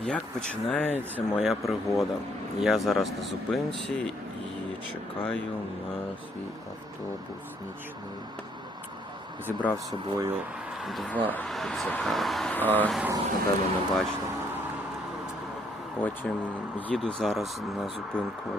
Як починається моя пригода? Я зараз на зупинці і чекаю на свій автобус нічний. Зібрав з собою два рюкзака, а напевно не бачите. Потім їду зараз на зупинку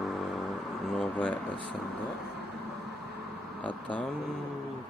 нове СНД, а там,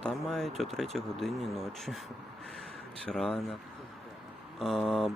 там мають о 3 годині ночі чи рано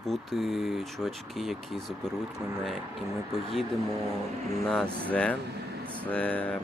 бути чувачки, які заберуть мене, і ми поїдемо на Зен. Це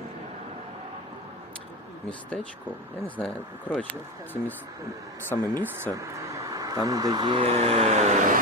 містечко, я не знаю. Коротше, це міс... саме місце, там, де є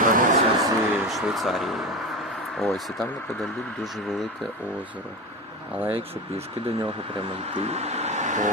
границя з Швейцарією. Ось, і там неподалік дуже велике озеро. Але якщо пішки до нього прямо йти, то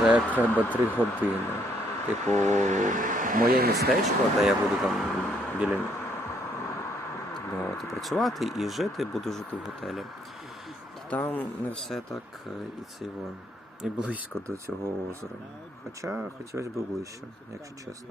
це треба три години. Типу, моє містечко, де я буду там біля мовити, працювати і жити, буду жити в готелі. Там не все так е, і циво, і близько до цього озера. Хоча хотілося б ближче, якщо чесно.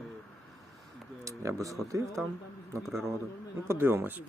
Я би сходив там на природу. Ну, подивимось.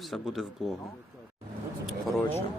Все буде в блогу. Коротше,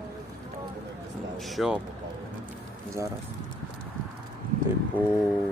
щоб зараз. Типу.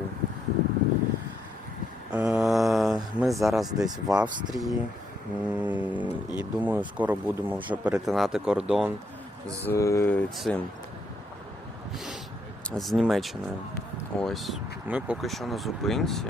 Е, ми зараз десь в Австрії. І думаю, скоро будемо вже перетинати кордон з цим. З Німеччиною. Ось. Ми поки що на зупинці.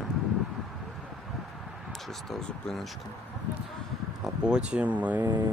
Чиста зупиночка. А потім ми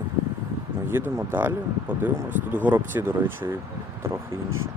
ну, їдемо далі, подивимось. Тут горобці, до речі, трохи інші.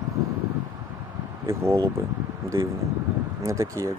І голуби дивні. Не такі, як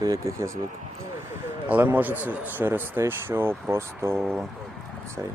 до яких я звик. Але може це через те, що просто цей.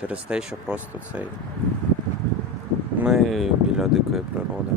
Через те, що просто цей. Ми біля дикої природи.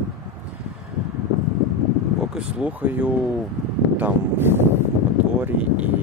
Поки слухаю там моторі і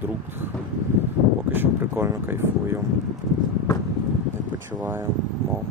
друг. Поки що прикольно кайфую. Відпочиваю, мов.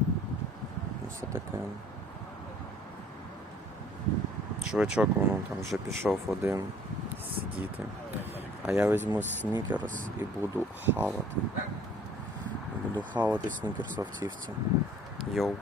Ну, Все таке. Чувачок, воно там вже пішов один сидіти. А я візьму снікерс і буду хавати. Буду хавати снікерс в автівці. Йоу.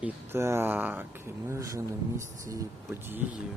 І так, і ми вже на місці події.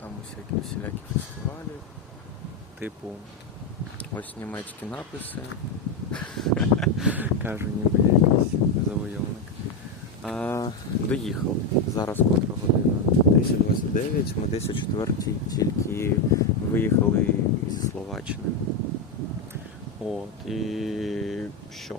Там усякі всілякі фестивалі. Типу, ось німецькі написи. Кажу, ніби якийсь завойовник. А, доїхав. Зараз котра година. 10.29. Ми десь о тільки виїхали зі Словаччини. От, і що?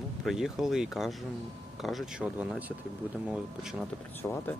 Ну, приїхали і кажем, кажуть, що о 12 будемо починати працювати.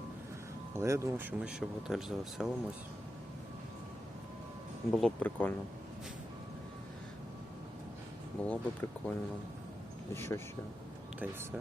Але я думав, що ми ще в готель заселимось. Було б прикольно. Було б прикольно. І що ще? Та й все.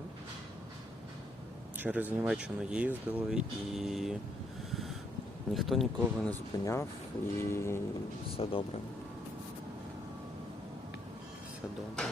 Через Німеччину їздили і ніхто нікого не зупиняв і все добре. Все добре.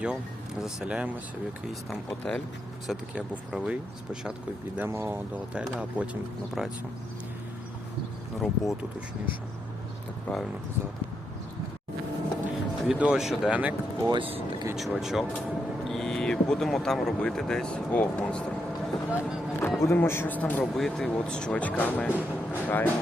Йо, заселяємося в якийсь там отель. Все-таки я був правий. Спочатку йдемо до отеля, а потім на працю. На роботу, точніше. Так правильно казати. Відео щоденник. Ось такий чувачок. І будемо там робити десь. О, монстр. Будемо щось там робити, от з чувачками граємо.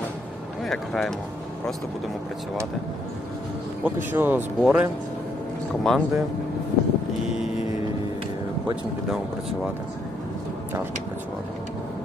Ну як граємо, просто будемо працювати. Поки що збори, команди і потім підемо працювати. Тяжко працювати.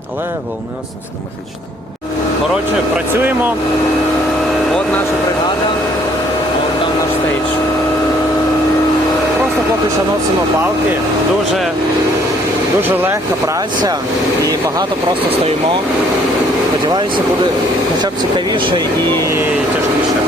Але головне систематично. Коротше, працюємо. От наша бригада, от там наш стейдж. Що носимо палки. Дуже, дуже легка праця і багато просто стоїмо. Сподіваюся, буде хоча б цікавіше і тяжкіше.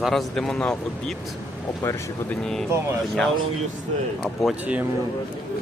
Зараз йдемо на обід о першій годині дня, а потім,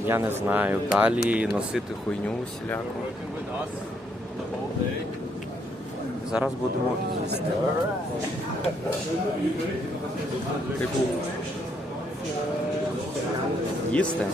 я не знаю, далі носити хуйню усіляку. Зараз будемо їсти. Типу, їсти.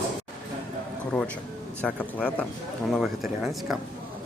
Коротше, ця котлета, вона вегетаріанська,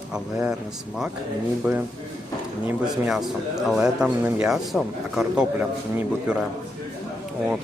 але на смак ніби ніби з м'ясом. Але там не м'ясо, а картопля, ніби пюре. От.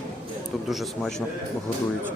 Тут дуже смачно годують.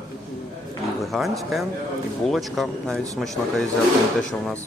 І веганське, і булочка навіть смачна кайзерка, не те, що в нас.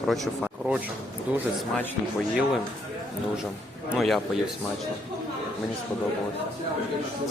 Коротше, фа. Коротше, дуже смачно поїли. Дуже. Ну, я поїв смачно. Мені сподобалося.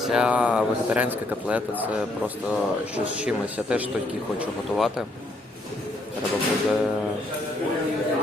Ця вегетаріанська котлета це просто щось з чимось. Я теж такі хочу готувати. Треба буде.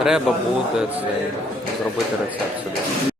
Треба буде це зробити рецепт собі.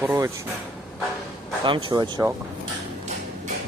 Коротше, там чувачок.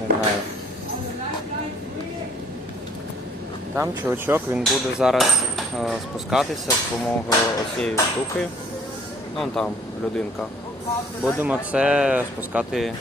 Не знаю. Там чувачок, він буде зараз спускатися з допомогою оцієї штуки. Ну там, людинка. Будемо це спускати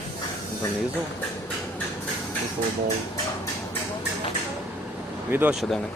донизу. Відео щоденник.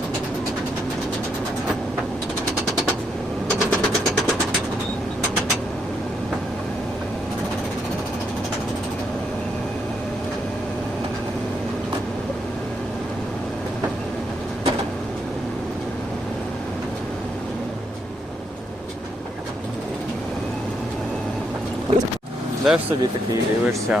Йдеш собі такий, дивишся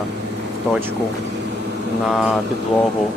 в точку на підлогу,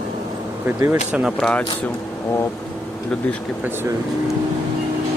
дивишся на працю, оп, людишки працюють.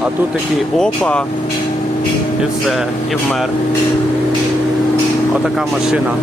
А тут такий опа, і все, і вмер. Отака машина.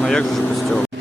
Ну як же без цього?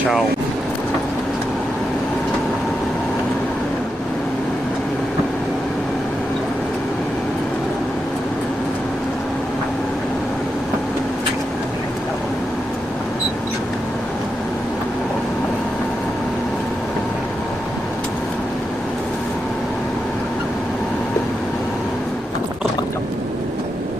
Tchau.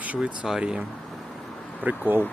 В Швейцарії. Прикол.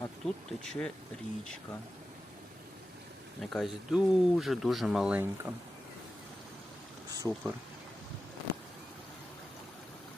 А тут тече річка. Якась дуже-дуже маленька. Супер.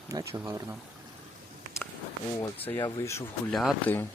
Наче гарно. О, це я вийшов гуляти.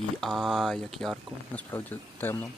І а, як ярко, насправді темно.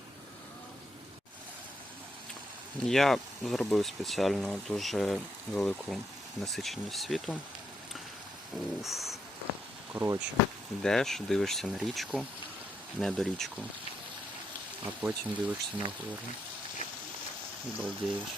Я зробив спеціально дуже велику насиченість світу. Уф. Коротше, йдеш, дивишся на річку, не до річку, а потім дивишся на гору. І балдієш.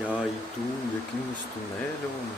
Я йду якимось тунелем.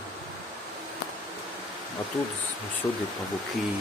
А тут всюди павуки.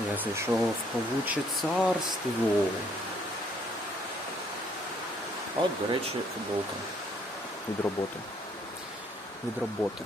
Я зайшов в павуче царство. От, до речі, футболка. Від роботи. Від роботи.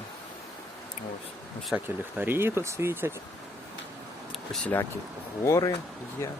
Ось. Усякі ліхтарі тут світять. Усілякі гори є.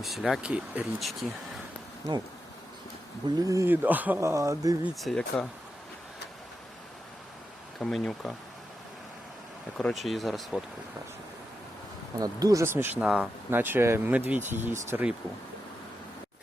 Усілякі річки. Ну, блін, ага, дивіться, яка каменюка. Я коротше її зараз фоткаю. Вона дуже смішна, наче медвідь їсть рибу.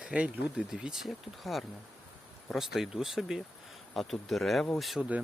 Хей, люди, дивіться, як тут гарно. Просто йду собі, а тут дерева усюди.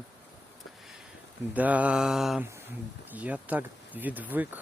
Да, я так відвик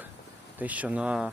те, що на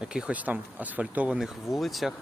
якихось там асфальтованих вулицях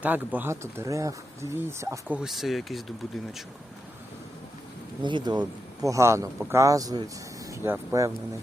так багато дерев. Дивіться, а в когось це якийсь будиночок. На відео погано показують, я впевнений.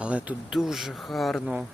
Але тут дуже гарно.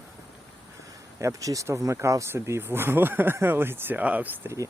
Я б чисто вмикав собі вулиці Австрії.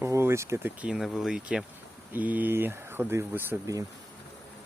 Вулички такі невеликі. І ходив би собі.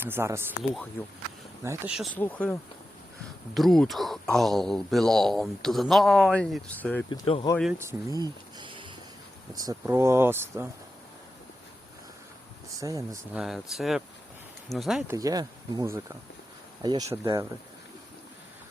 Зараз слухаю. Знаєте, що слухаю? Друг all belong to the night. Все підлягає сніг. Це просто. Це я не знаю. Це. Ну знаєте, є музика, а є шедеври.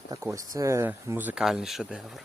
Так ось, це музикальний шедевр.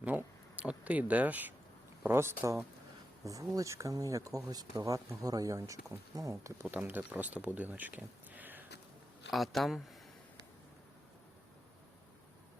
Ну, от ти йдеш просто вуличками якогось приватного райончику. Ну, типу там, де просто будиночки. А там.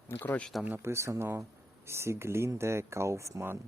Ну, коротше, там написано Сіглінде Кауфман.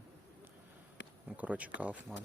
Ну, коротше, Кауфман.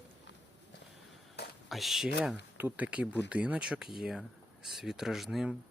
А ще тут такий будиночок є з вітражним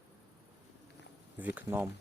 вікном.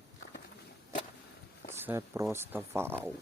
Це просто вау.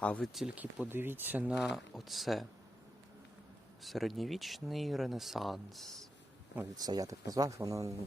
А ви тільки подивіться на оце. Середньовічний ренесанс. Ну, це я так назвав, воно.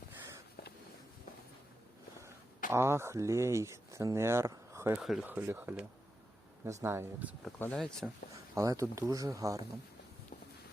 Ах, лейхтенер хехельхелехеле. Не знаю, як це прикладається, але тут дуже гарно.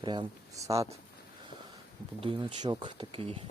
Прям сад, будиночок такий.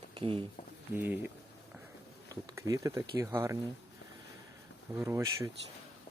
Такий. І тут квіти такі гарні вирощують.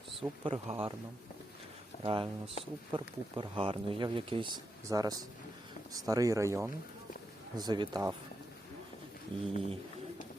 Супер гарно. Реально супер-пупер гарно. Я в якийсь зараз старий район завітав. І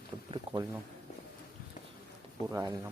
тут прикольно. Типу реально.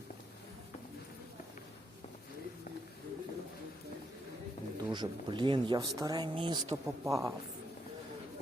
Дуже, блін, я в старе місто попав.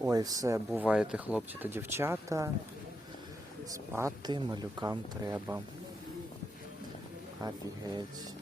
Ой, все, бувайте, хлопці та дівчата. Спати малюкам треба. Офігеть.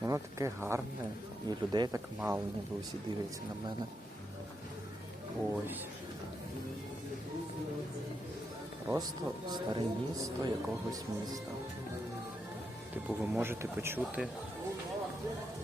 Воно таке гарне, і людей так мало, ніби усі дивляться на мене. Ось. Просто старе місто якогось міста. Типу ви можете почути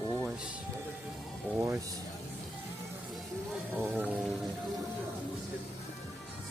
ось. Ось. Оу.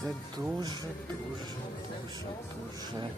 Це дуже, дуже, дуже, дуже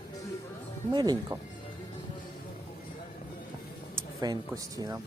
миленько. Фейн Костіна.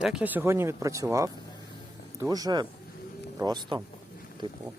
Як я сьогодні відпрацював? Дуже просто. Типу.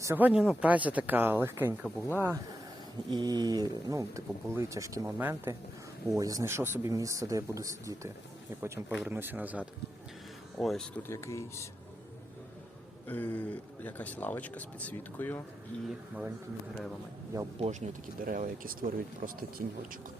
Сьогодні ну, праця така легкенька була. І, ну, типу, були тяжкі моменти. Ой, знайшов собі місце, де я буду сидіти. І потім повернуся назад. Ось тут якийсь. Е, якась лавочка з підсвіткою і маленькими деревами. Я обожнюю такі дерева, які створюють просто тіньочок.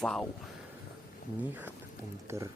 Вау! Ніхт унтер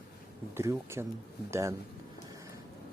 дрюкен ден.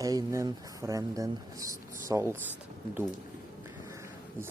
Ейнен френден солст ду.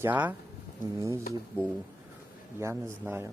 Я не їбу. Я не знаю.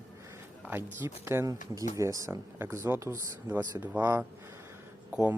Агіптен гівесен. Exodus 22,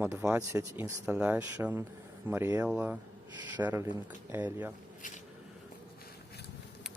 20 Installation Маріела Шерлінг Елія.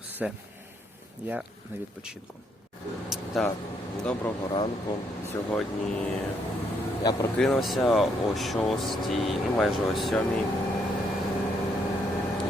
Все. Я на відпочинку. Так, доброго ранку. Сьогодні я прокинувся о 6, ну майже о 7.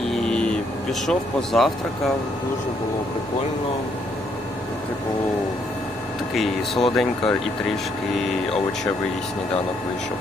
І пішов позавтракав, дуже було прикольно. Типу, такий солоденько і трішки овочевий сніданок вийшов.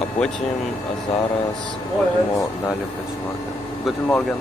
А потім зараз будемо далі працювати. Guten Morgen.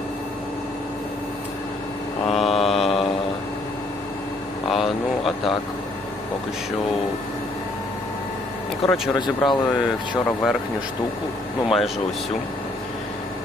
А, а, ну, а так, поки що. Ну, коротше, розібрали вчора верхню штуку, ну майже усю.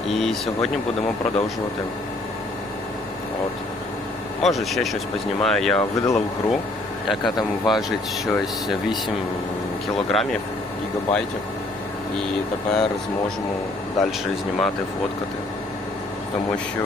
І сьогодні будемо продовжувати. От. Може ще щось познімаю. Я видалив гру, яка там важить щось 8 кілограмів. гігабайтів. І тепер зможемо далі знімати, фоткати. Тому що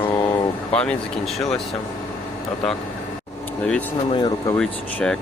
пам'ять закінчилася. Отак. Дивіться на мої рукавиці чек.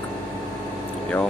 Йо,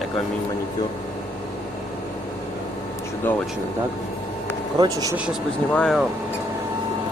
як вам мій манікюр. Чудово, чи не так? Коротше, що щось познімаю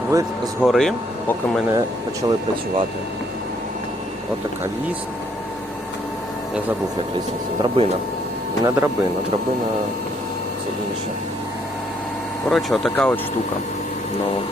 вид згори, поки ми не почали працювати. От така ліс. Я забув, як лісниця. Драбина. Не драбина, драбина це інше. Коротше, отака от штука. Ну,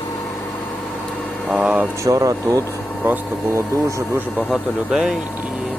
а вчора тут просто було дуже-дуже багато людей і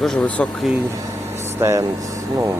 дуже високий стенд. Ну,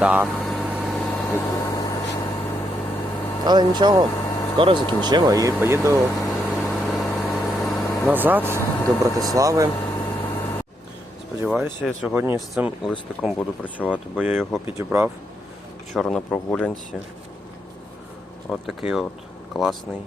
дах. Але нічого, скоро закінчимо і поїду назад до Братислави. Сподіваюся, я сьогодні з цим листиком буду працювати, бо я його підібрав вчора на прогулянці. От такий от класний.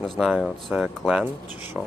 Не знаю, це клен чи що.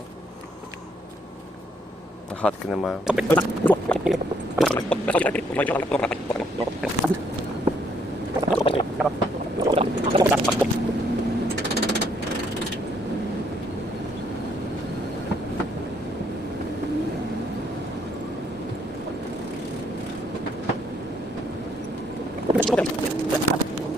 Гадки немає.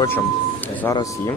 Коротше, зараз їм.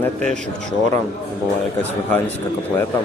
Не те, що вчора була якась веганська котлета,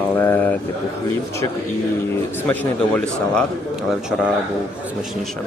але типу хлібчик і смачний доволі салат, але вчора був смачніше.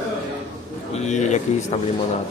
І якийсь там лимонад.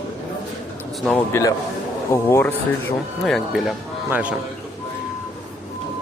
Знову біля гор сиджу. Ну як біля, майже.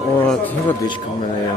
От, і водичка в мене є.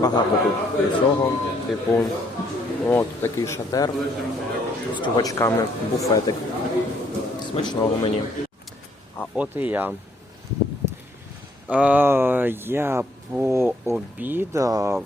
Багато тут цього, типу, от такий шатер з чувачками, буфетик. Смачного мені. А от і я. Е, я пообідав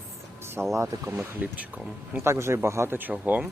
салатиком і хлібчиком. Не так вже й багато чого.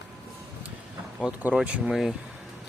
От, коротше, ми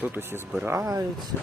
тут усі збираються.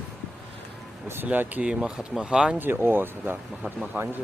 Усілякі Махатма Ганді. О, да, Махатма Ганді.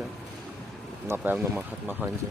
Напевно, Махатма Ганді.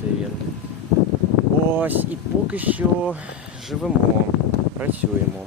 Це він. Ось, і поки що живемо, працюємо.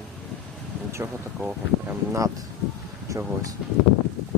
Нічого такого, прям над чогось.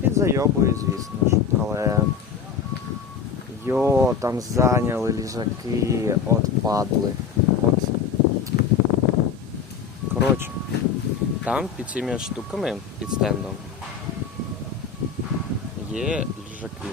Підзайобую, звісно ж, але йо, там зайняли ліжаки, от падли. От. Коротше, там під цими штуками, під стендом, є ліжаки.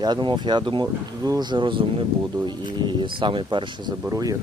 Я думав, я думав, дуже розумний буду і саме перший заберу їх,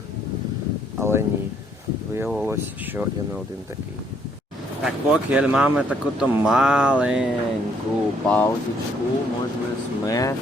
але ні. Виявилось, що я не один такий. Так, поки маємо таку то маленьку паузочку, можна сме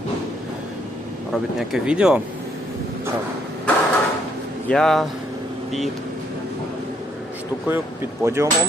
робити ніяке відео. Я під штукою, під подіумом,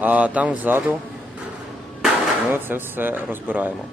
а там ззаду ми це все розбираємо.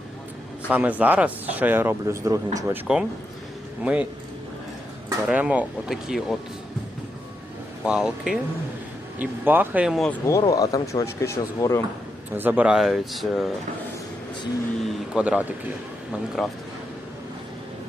Саме зараз, що я роблю з другим чувачком, ми беремо отакі от палки і бахаємо згору, а там чувачки ще згору забирають е, ці квадратики Майнкрафт.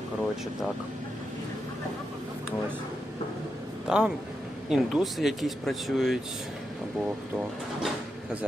Коротше, так. Ось. Там індуси якісь працюють, або хто хз.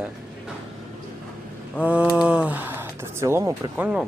Та в цілому прикольно.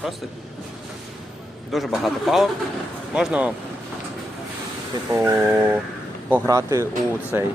Просто дуже багато палок. Можна, типу, пограти у цей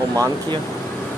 у манки.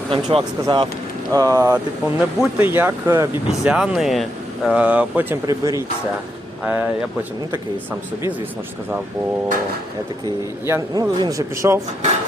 Там чувак сказав, е, типу, не будьте як бібізяни, е, потім приберіться. А я потім ну такий сам собі, звісно ж, сказав, бо я такий. Я, ну він вже пішов,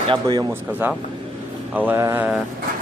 я би йому сказав. Але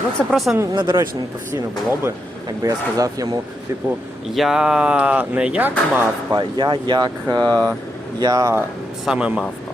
ну це просто недоречно, постійно було би. Якби я сказав йому, типу, я не як мавпа, я як е, я саме мавпа.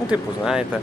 Ну, типу, знаєте,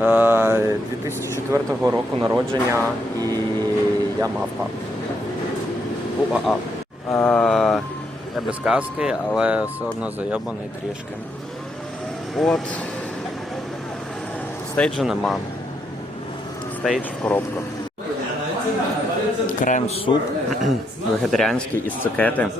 е, 2004 року народження і я мавпа. У-а-а. Е, я без каски, але все одно зайобаний трішки. От. Стейджу нема. Стейдж в коробках. Крем-суп вегетаріанський із цукети.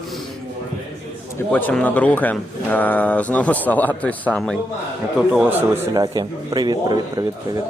І потім на друге е, знову салат той самий. І тут оси усілякі. Привіт, привіт, привіт, привіт.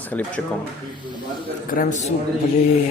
З хлібчиком. Крем-суп, блін.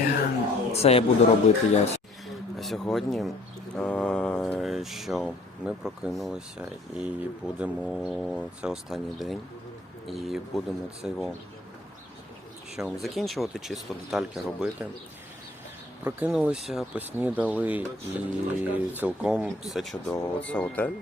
Це я буду робити я. А сьогодні е, що ми прокинулися і будемо. Це останній день. І будемо це його що закінчувати, чисто детальки робити. Прокинулися, поснідали і цілком все чудово. Це готель.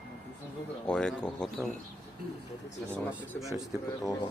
Ой, яко готель. Ось, щось типу того.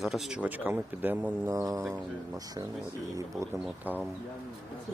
Зараз з чувачками підемо на машину і будемо там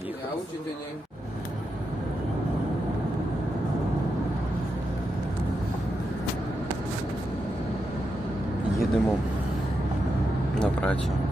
їхати. Їдемо на працю.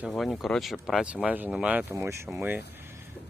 Сьогодні, коротше, праці майже немає, тому що ми,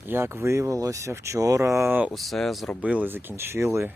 як виявилося, вчора усе зробили, закінчили.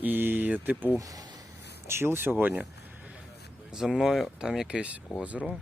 І, типу, чіл сьогодні. За мною там якесь озеро.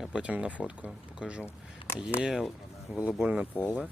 Я потім на фотку покажу. Є волейбольне поле.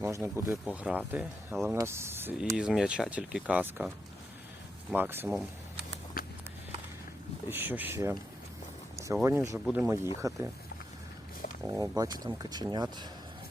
Можна буде пограти, але в нас із м'яча тільки каска максимум. І що ще? Сьогодні вже будемо їхати. О, бачу там каченят.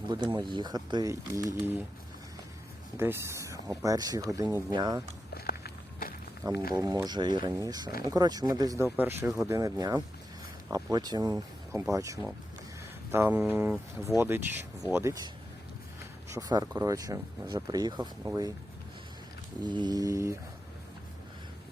Будемо їхати і десь о першій годині дня, або може і раніше. Ну, коротше, ми десь до першої години дня, а потім побачимо. Там водич водить. Шофер, коротше, вже приїхав новий. І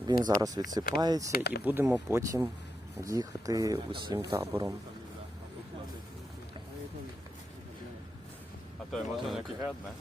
він зараз відсипається і будемо потім їхати усім табором. Nejaký hrad, ne?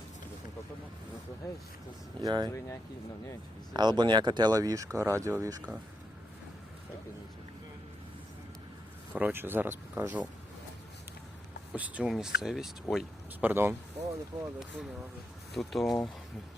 Jaj. Alebo nejaká телевішка, радіовішка. Коротше, зараз покажу ось цю місцевість. Ой, пардон. Тут о,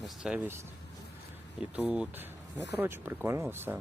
місцевість. І тут. Ну, коротше, прикольно все.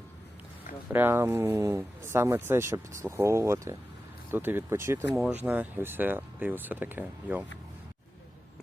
Прям саме це, щоб підслуховувати. Тут і відпочити можна, і все, і все таке. Йо.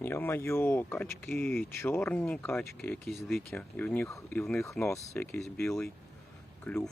Йо-майо, качки, чорні качки, якісь дикі. І в них, і в них нос якийсь білий. Клюв.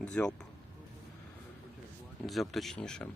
Дзьоб. Дзьоб точніше.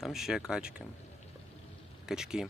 Там ще качки. Качки.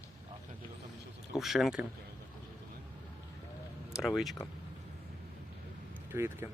Кувшинки. Травичка. Квітки.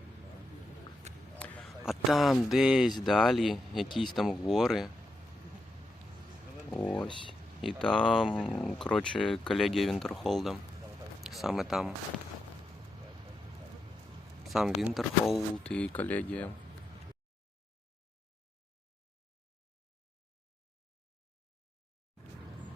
А там десь далі якісь там гори. Ось. І там, коротше, колегія Вінтерхолда. Саме там. Сам Вінтерхолд і колегія.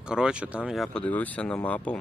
Коротше, там я подивився на мапу.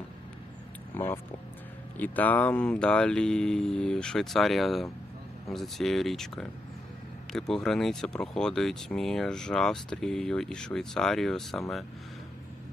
Мавпу. І там далі Швейцарія за цією річкою. Типу, границя проходить між Австрією і Швейцарією саме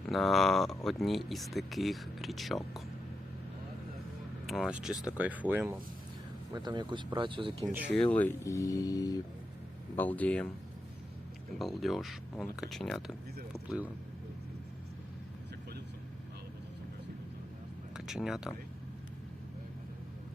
на одній із таких річок. Ось, чисто кайфуємо. Ми там якусь працю закінчили і балдіємо. Балдеж. Вон каченята поплили. Каченята.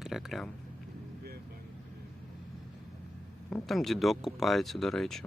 Кря-крям. Ну, Там дідок купається, до речі.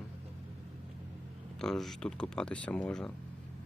Тож тут купатися можна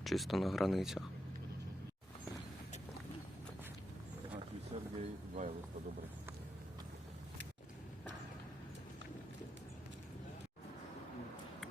чисто на границях.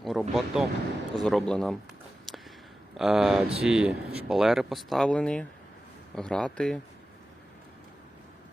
Робота зроблена. Е, ці шпалери поставлені, грати.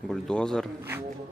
бульдозер.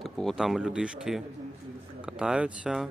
Типу, там людишки катаються.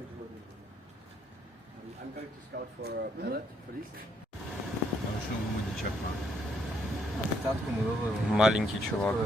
Маленький чувак.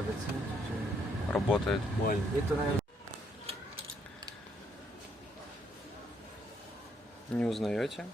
Работает. Не узнаете?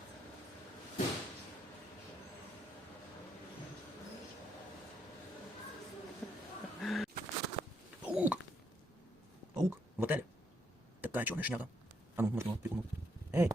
Такая черная шняга. А ну, моргнул, прикунул. Эй!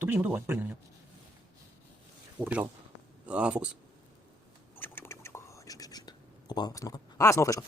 Да блин, ну давай, прыгни на нее. О, побежал. А, фокус. Паучок, паучок, паучок, паучок. Бежит, бежит, бежит. Опа, остановка. А, снова флешка.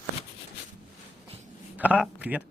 Ха-ха, привет.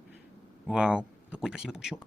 Вау, какой красивый паучок.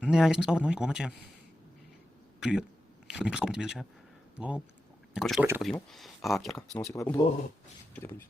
Да, я с ним спал в одной комнате. Привет. Под микроскопом тебе изучаю. Лол. Я, короче, что-то подвинул. А, ярко, снова световая бомба. Что-то я боюсь.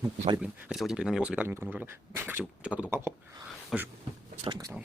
Ну, звали, блин. Хотя целый день перед нами его слетали, никто не ужал. Короче, что-то оттуда упал, хоп. Страшненько стало.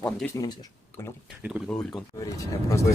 Ладно, надеюсь, ты меня не съешь. Такой мелкий. И такой, блин, великан. Говорите, я просто...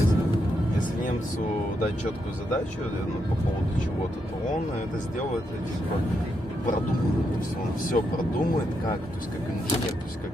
Если немцу дать четкую задачу ну, по поводу чего-то, то он это сделает э, типа продуманно. То есть он все продумает, как, то есть как инженер, то есть как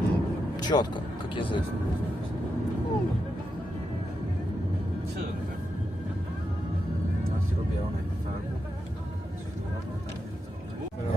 ну, Четко, как язык.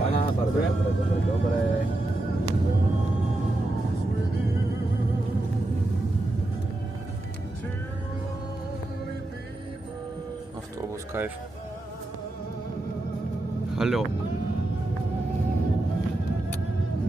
Ana, dobre, dobre, Автобус, кайф. Алло.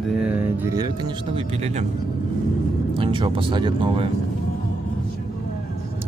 Да, деревья, конечно, выпилили. Ну ничего, посадят новые.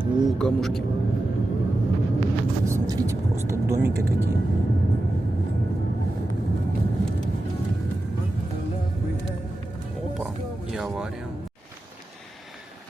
У, камушки. Смотрите, просто домики какие. Опа, и авария.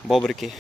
Бобрики.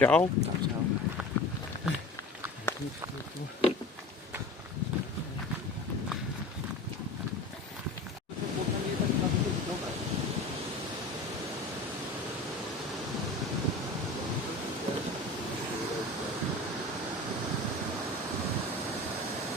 Ciao.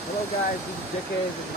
Hello guys, this is Jack Dickhead.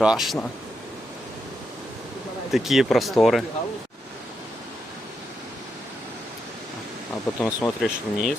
Страшно. Такие просторы. А потом смотришь вниз.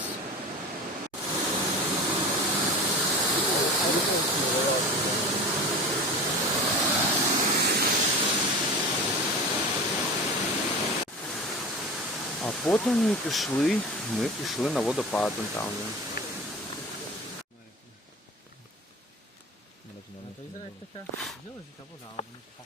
А потім ми пішли, ми пішли на водопад там.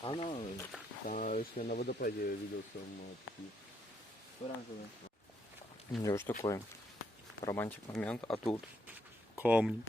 Она, там, если на водопаде видел, что мы такие оранжевые. Такой романтик момент, а тут камни.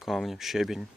Камни, щебень.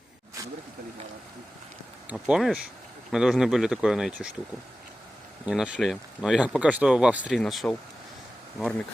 А помнишь, мы должны были такое найти штуку? Не нашли. Но я пока что в Австрии нашел. Нормик.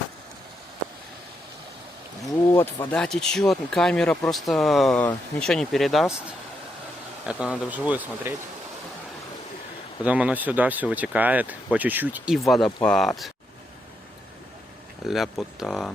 Вот, вода течет, камера просто ничего не передаст. Это надо вживую смотреть. Потом оно сюда все вытекает по чуть-чуть и водопад. Ляпота.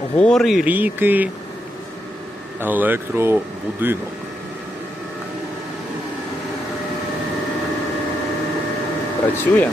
Гори, ріки. Електробудинок. Працює?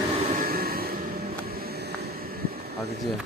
А где?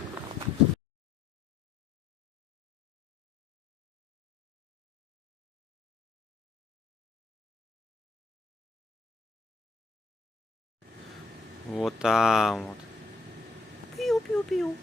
Вот там вот. Піу-піу-піу.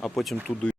А потім туди.